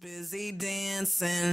busy dancing.